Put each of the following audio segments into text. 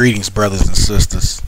Greetings, brothers and sisters.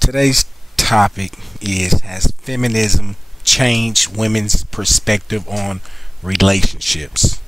Today's topic is Has feminism changed women's perspective on relationships?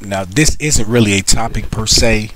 Now, this isn't really a topic per se,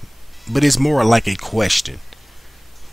but it's more like a question.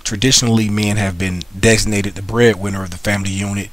Traditionally, men have been designated the breadwinner of the family unit,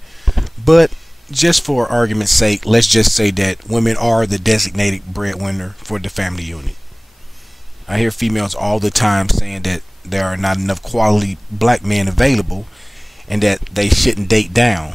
but just for argument's sake, let's just say that women are the designated breadwinner for the family unit. I hear females all the time saying that there are not enough quality black men available and that they shouldn't date down.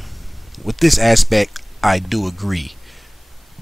With this aspect, I do agree.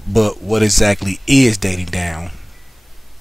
But what exactly is dating down?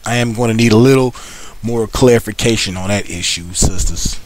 I am going to need a little more clarification on that issue, sisters.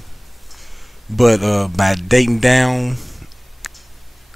But uh, by dating down,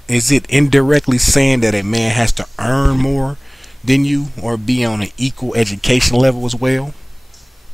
is it indirectly saying that a man has to earn more than you or be on an equal education level as well?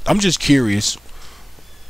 I'm just curious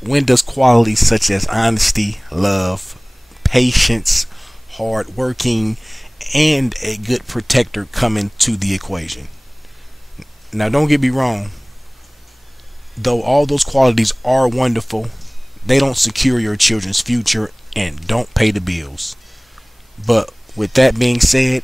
when does qualities such as honesty, love, patience, hard working, and a good protector come into the equation? Now, don't get me wrong. Though all those qualities are wonderful, they don't secure your children's future and don't pay the bills. But with that being said,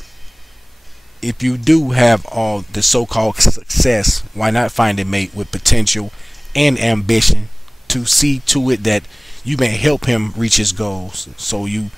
if you do have all the so-called success, why not find a mate with potential and ambition to see to it that you may help him reach his goals so you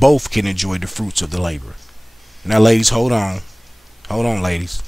both can enjoy the fruits of the labor. Now, ladies, hold on. Hold on, ladies.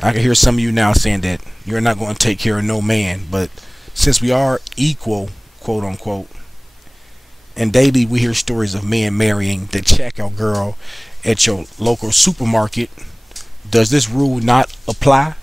I can hear some of you now saying that you're not going to take care of no man, but since we are equal, quote unquote, and daily we hear stories of men marrying the checkout girl at your local supermarket, does this rule not apply?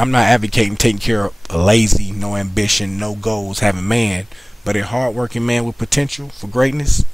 I'm not advocating taking care of a lazy, no ambition, no goals having man, but a hardworking man with potential for greatness,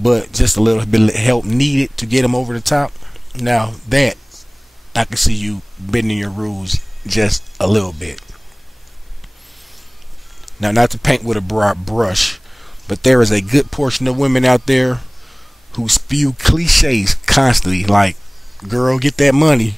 but just a little bit of help needed to get him over the top. Now that I can see you bending your rules just a little bit. Now, not to paint with a broad brush, but there is a good portion of women out there who spew cliches constantly, like, girl, get that money.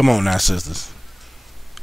Come on now, sisters.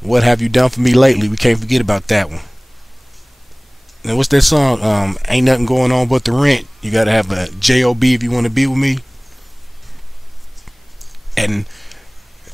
What have you done for me lately? We can't forget about that one. Now, what's that song? Um, ain't nothing going on but the rent. You gotta have a job if you want to be with me. And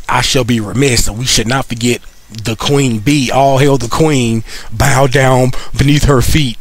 I shall be remiss, and we should not forget the queen bee. All hail the queen. Bow down beneath her feet.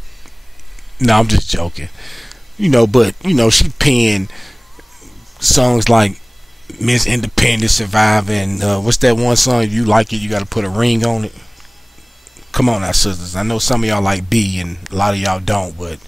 No, I'm just joking. You know, but you know, she penned songs like Miss Independent Surviving. Uh, what's that one song? If you like it, you got to put a ring on it. Come on now, sisters. I know some of y'all like B and a lot of y'all don't, but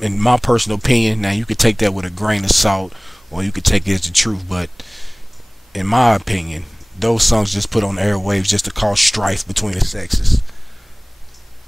in my personal opinion, now you could take that with a grain of salt or you could take it as the truth, but in my opinion, those songs just put on airwaves just to cause strife between the sexes.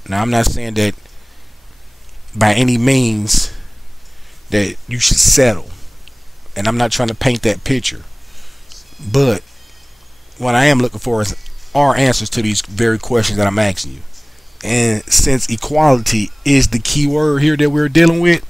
Now, I'm not saying that by any means that you should settle and I'm not trying to paint that picture. But what I am looking for is are answers to these very questions that I'm asking you. And since equality is the key word here that we're dealing with,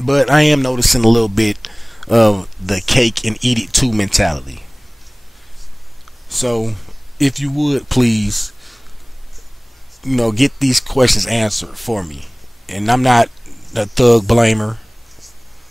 but I am noticing a little bit of the cake and eat it too mentality. So, if you would please, you know, get these questions answered for me. And I'm not a thug blamer.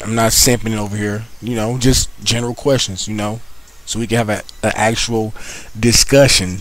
I'm not simping over here. You know, just general questions. You know, so we can have an actual discussion,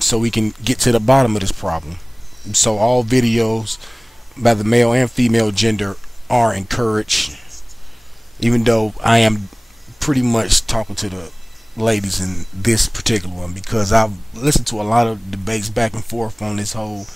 so we can get to the bottom of this problem. So all videos by the male and female gender are encouraged, even though I am pretty much talking to the ladies in this particular one because I've listened to a lot of debates back and forth on this whole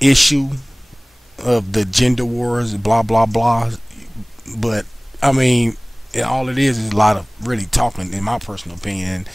issue of the gender wars, blah blah blah. But I mean, all it is is a lot of really talking, in my personal opinion.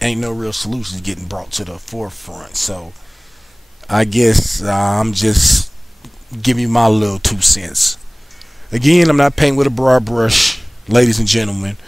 Ain't no real solutions getting brought to the forefront. So I guess uh, I'm just giving you my little two cents. Again, I'm not painting with a broad brush, ladies and gentlemen,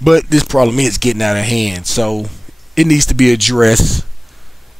but this problem is getting out of hand. So it needs to be addressed,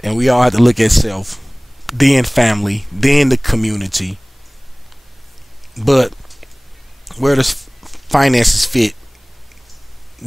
and we all have to look at self, then family, then the community. But where does finances fit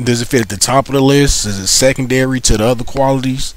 Does it fit at the top of the list? Is it secondary to the other qualities?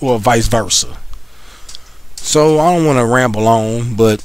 Or vice versa? So I don't want to ramble on, but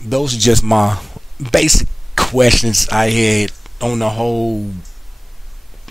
those are just my basic questions I had on the whole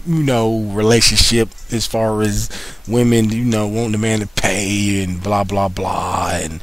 you know relationship as far as women you know wanting the man to pay and blah blah blah and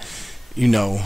you know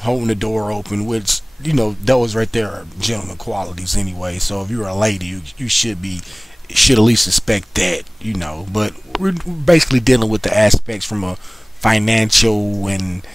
holding the door open which you know those right there are gentleman qualities anyway so if you're a lady you, you should be should at least expect that you know but we're basically dealing with the aspects from a financial and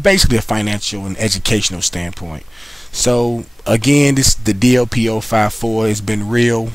basically a financial and educational standpoint so again, this the DLP 054 has been real,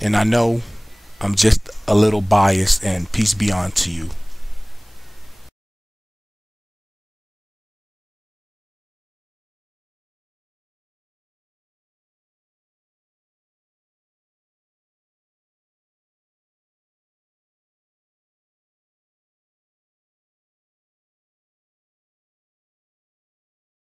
and I know I'm just a little biased. And peace be on to you.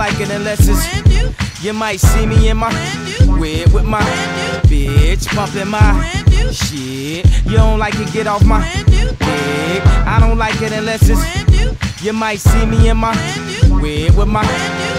Like it unless it's you might see me in my whip with my bitch pumping my shit. You don't like it, get off my dick. I don't like it unless it's you might see me in my whip with my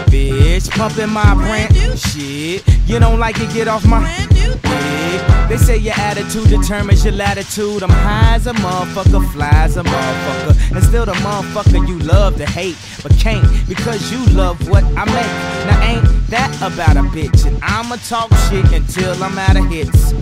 bitch pumping my brand shit. You don't like it, get off my dick. They say your attitude determines your latitude. I'm high as a motherfucker, fly as a motherfucker. And still the motherfucker you love to hate, but can't because you love what I make. Now ain't that about a bitch? And I'ma talk shit until I'm out of hits.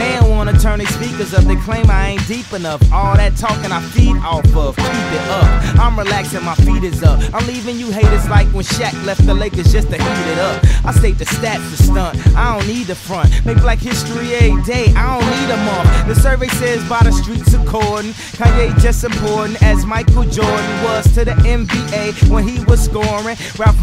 They don't wanna turn their speakers up, they claim I ain't deep enough. All that talking I feed off of, keep it up. I'm relaxing, my feet is up. I'm leaving you haters like when Shaq left the Lakers just to heat it up. I state the stats to stunt, I don't need the front. Make black history every day, I don't need a month. The survey says by the streets according, Kanye just important as Michael Jordan was to the NBA when he was scoring. Ralph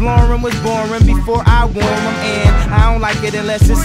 Lauren was boring before I wore him, and I don't like it unless it's.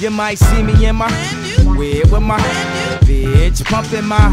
You might see me in my whip with my bitch pumping my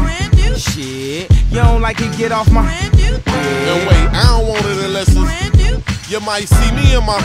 shit. You don't like it, get off my dick. No wait, I don't want it unless it's. You might see me in my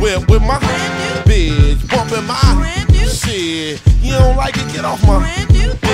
whip with my bitch pumping my shit. You don't like it, get off my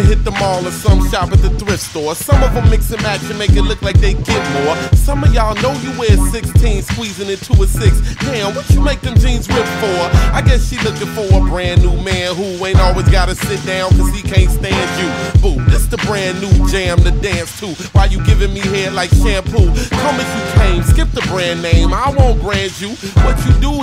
women hit the mall or some shop at the thrift store. Some of them mix and match and make it look like they get more. Some of y'all know you wear 16, squeezing into a six. Damn, what you make them jeans rip for? I guess she looking for a brand new man who ain't always gotta sit down cause he can't stand you. Boo, this the brand new jam to dance to. Why you giving me hair like shampoo. Come as you came, skip the brand name. I won't brand you. What you do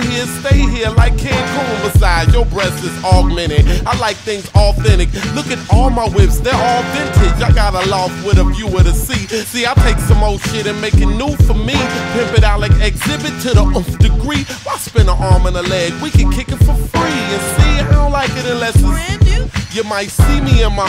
here, stay here like Cancun. Besides, your breast is augmented. I like things authentic. Look at all my whips, they're all vintage. I got a loft with a view of the sea. See, I take some old shit and make it new for me. Pimp it out like Xzibit to the nth degree. Why spend an arm and a leg? We can kick it for free. And see, I don't like it unless it's. brand new. You might see me in my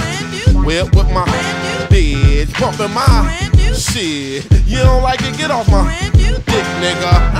whip with my bitch pumping my shit. You don't like it? Get off my dick, nigga.